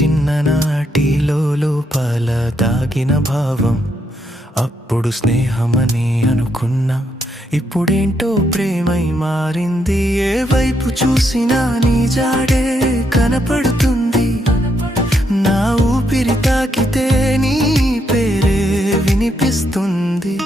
చిన్ననాటి లోపల దాగిన భావం. అప్పుడు స్నేహమని అనుకున్నా. ఇప్పుడేంటో ప్రేమై మారింది. ఏ వైపు చూసినా నీ జాడే కనపడుతుంది. నా ఊపిరి తాకితే నీ పేరే వినిపిస్తుంది.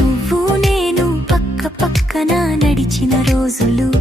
నువ్వు నేను పక్క పక్కన నడిచిన రోజులు.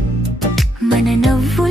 మన నవ్వు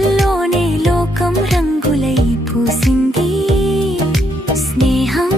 స్నేహం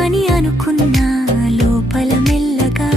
అని అనుకున్నా లోపల మెల్లగా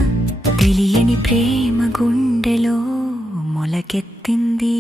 తెలియని ప్రేమ గుండెలో మొలకెత్తింది.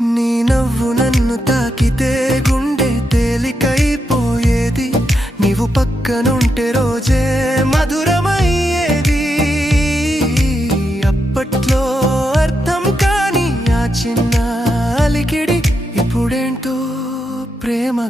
నీ నవ్వు నన్ను తాకితే గుండె తేలికైపోయేది. నీవు పక్కనుంటే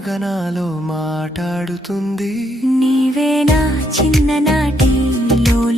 ప్రేమ గణాలో మాట్లాడుతుంది నీవేనా చిన్ననాటి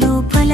లోపల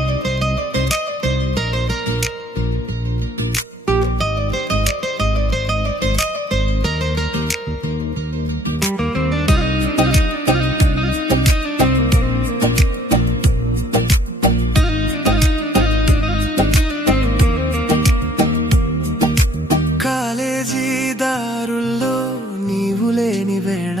లేని వేళ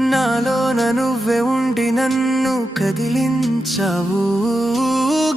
నాలోన నువ్వే ఉండి నన్ను కదిలించవు.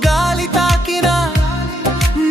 గాలి తాకిన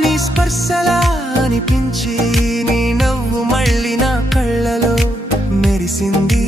నీ స్పర్శలా అనిపించి నీ నవ్వు మళ్ళీ నా కళ్ళలో మెరిసింది.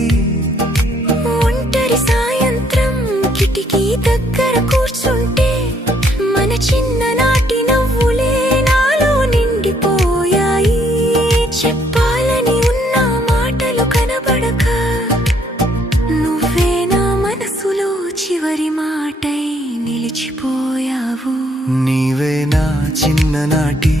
నీవే నా చిన్ననాటి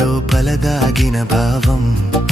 లోపల దాగిన భావం.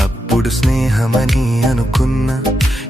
అప్పుడు స్నేహమని అనుకున్నా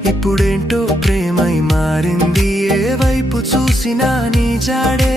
ఇప్పుడేంటో ప్రేమై మారింది. ఏ వైపు చూసినా నీ జాడే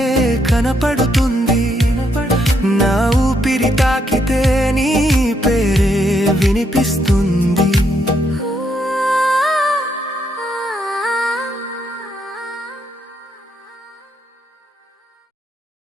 కనపడుతుంది. నా ఊపిరి తాకితే నీ పేరే వినిపిస్తుంది.